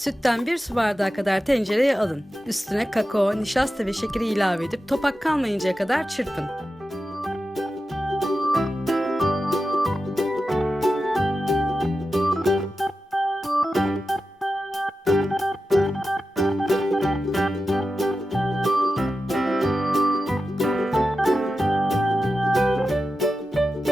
Sütten bir su bardağı kadar tencereye alın. Üstüne kakao, nişasta ve şekeri ilave edip topak kalmayıncaya kadar çırpın.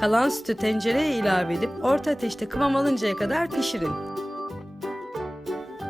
Kalan sütü tencereye ilave edip orta ateşte kıvam alıncaya kadar pişirin.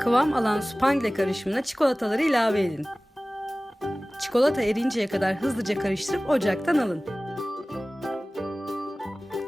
Kıvam alan spangle karışımına çikolataları ilave edin. Çikolata erinceye kadar hızlıca karıştırıp ocaktan alın.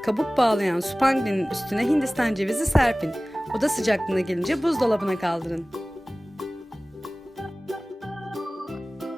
Kabuk bağlayan spanglenin üstüne hindistan cevizi serpin. Oda sıcaklığına gelince buzdolabına kaldırın.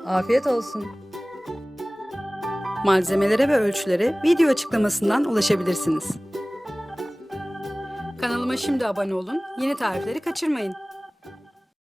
Afiyet olsun. Malzemelere ve ölçülere video açıklamasından ulaşabilirsiniz. Kanalıma şimdi abone olun, yeni tarifleri kaçırmayın.